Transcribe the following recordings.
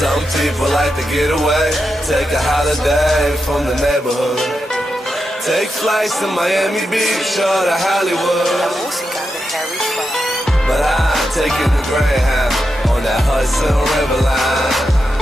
Some people like to get away, take a holiday from the neighborhood. Take flights to Miami Beach or to Hollywood. But I take it to Greyhound on that Hudson River line.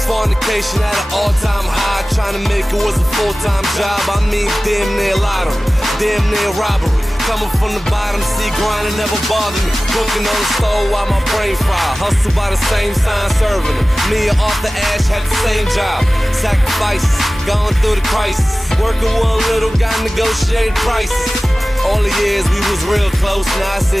Fornication at an all-time high. Trying to make it was a full-time job. I mean, damn near lottery, damn near robbery. Coming from the bottom, see grinding never bothered me. Cooking on the stove while my brain fried. Hustle by the same sign, serving them. Me and Arthur Ashe had the same job. Sacrifices, going through the crisis. Working with a little guy, negotiated prices. All the years we was real close. Now I see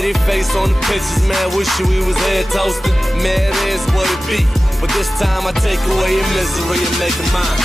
their face on the pictures, man. Wish you we was head toasting. Man, it is what it be. But this time I take away your misery and make it mine.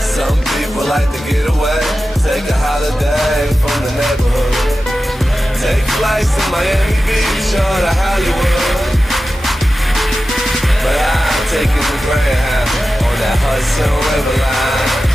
Some people like to get away, take a holiday from the neighborhood. Take flights to Miami Beach or to Hollywood. But I take it to Greyhound on that Hudson River line.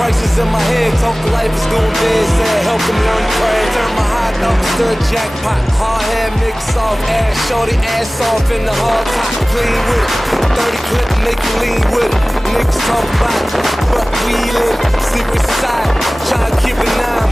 Prices in my head? Talk life is doing bad, said help them learn pray. Turn my hot to a jackpot. Hard head mix off, ass shorty, ass off in the hard top. Clean with it. 30 clip, make you lean with it. Niggas talk about but we live secret society. Try to keep it nine.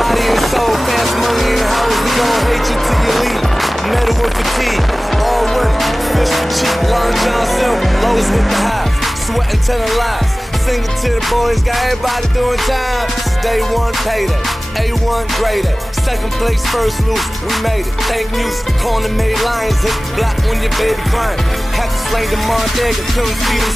Body and soul, fast money and hoes. We gon' hate you till you leave. Metal with fatigue, all running. Fish cheap, Long John Silver, lows with the highs. Sweating telling lies. Singing to the boys, got everybody doing time. Day one payday, A1 grade A. Second place, first loose, we made it. Thank music, corner made lions hit the block when your baby crying. Had to slay the Montega, couldn't see them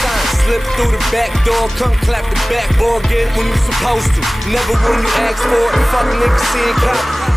signs. Slip through the back door, come clap the backboard, get it when you supposed to. Never when you ask for it, fuck niggas seeing cop.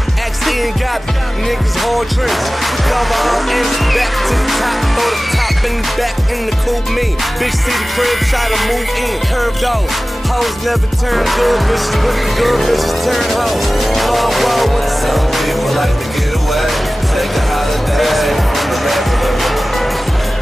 Ain't got niggas hard. We cover all ends back to the top, throw the top the back in the coupe me. Big city crib, try to move in, curve those. Hoes never turn good bitches, the good bitches turn hoes. With some people like to get away, take a holiday the.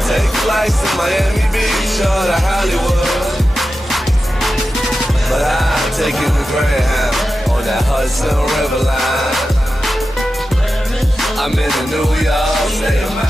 Take flights to Miami Beach or to Hollywood. But I take it to Greyhound on that Hudson River line. I'm in the New York mind.